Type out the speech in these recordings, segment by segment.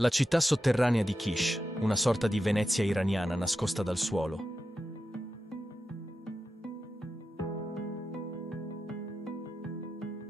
La città sotterranea di Kish, una sorta di Venezia iraniana nascosta dal suolo.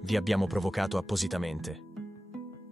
Vi abbiamo provocato appositamente.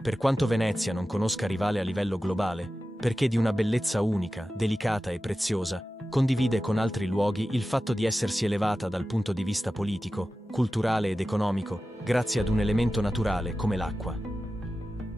Per quanto Venezia non conosca rivale a livello globale, perché di una bellezza unica, delicata e preziosa, condivide con altri luoghi il fatto di essersi elevata dal punto di vista politico, culturale ed economico, grazie ad un elemento naturale come l'acqua.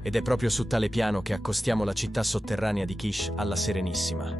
Ed è proprio su tale piano che accostiamo la città sotterranea di Kish alla Serenissima.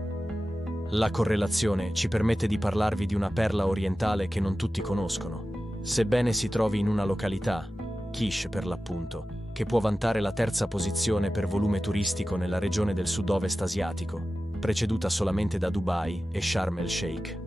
La correlazione ci permette di parlarvi di una perla orientale che non tutti conoscono, sebbene si trovi in una località, Kish per l'appunto, che può vantare la terza posizione per volume turistico nella regione del sud-ovest asiatico, preceduta solamente da Dubai e Sharm el-Sheikh.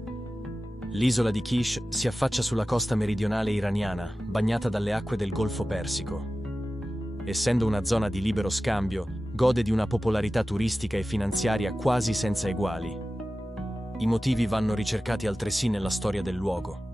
L'isola di Kish si affaccia sulla costa meridionale iraniana, bagnata dalle acque del Golfo Persico, essendo una zona di libero scambio, gode di una popolarità turistica e finanziaria quasi senza eguali. I motivi vanno ricercati altresì nella storia del luogo.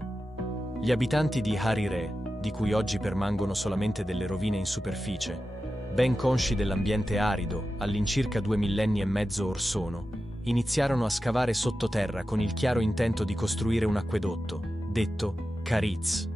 Gli abitanti di Harire, di cui oggi permangono solamente delle rovine in superficie, ben consci dell'ambiente arido, all'incirca due millenni e mezzo or sono, iniziarono a scavare sottoterra con il chiaro intento di costruire un acquedotto, detto Kariz,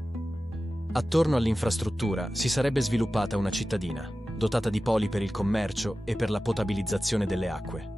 Attorno all'infrastruttura si sarebbe sviluppata una cittadina, dotata di poli per il commercio e per la potabilizzazione delle acque.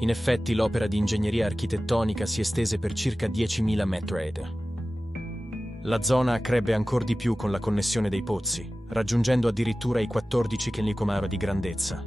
In effetti l'opera di ingegneria architettonica si estese per circa 10.000 metri. La zona crebbe ancor di più con la connessione dei pozzi, raggiungendo addirittura i 14 km di grandezza.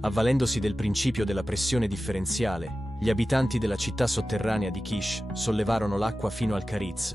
Avvalendosi del principio della pressione differenziale, gli abitanti della città sotterranea di Kish sollevarono l'acqua fino al Kariz,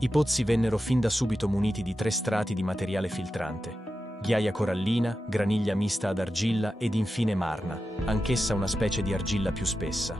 i pozzi vennero fin da subito muniti di tre strati di materiale filtrante. Ghiaia corallina, graniglia mista ad argilla ed infine marna, anch'essa una specie di argilla più spessa.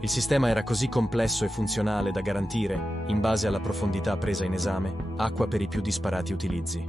Il sistema era così complesso e funzionale da garantire, in base alla profondità presa in esame, acqua per i più disparati utilizzi.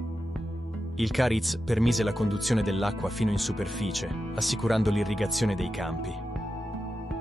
Il Cariz permise la conduzione dell'acqua fino in superficie, assicurando l'irrigazione dei campi.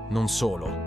Non solo,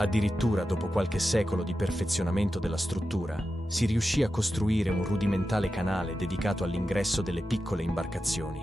Addirittura dopo qualche secolo di perfezionamento della struttura, si riuscì a costruire un rudimentale canale dedicato all'ingresso delle piccole imbarcazioni.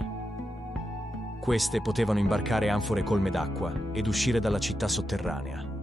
Queste potevano imbarcare anfore colme d'acqua ed uscire dalla città sotterranea.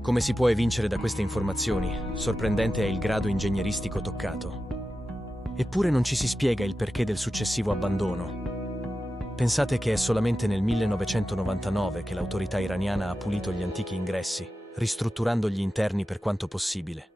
Come si può evincere da queste informazioni, sorprendente è il grado ingegneristico toccato. Eppure non ci si spiega il perché del successivo abbandono. Pensate che è solamente nel 1999 che l'autorità iraniana ha pulito gli antichi ingressi ristrutturando gli interni per quanto possibile.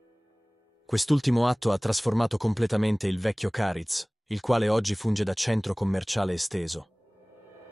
Quest'ultimo atto ha trasformato completamente il vecchio Kariz, il quale oggi funge da centro commerciale esteso.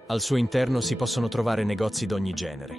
Al suo interno si possono trovare negozi d'ogni genere.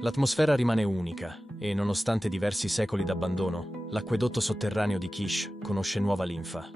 L'atmosfera rimane unica e, nonostante diversi secoli d'abbandono, l'acquedotto sotterraneo di Kish conosce nuova linfa.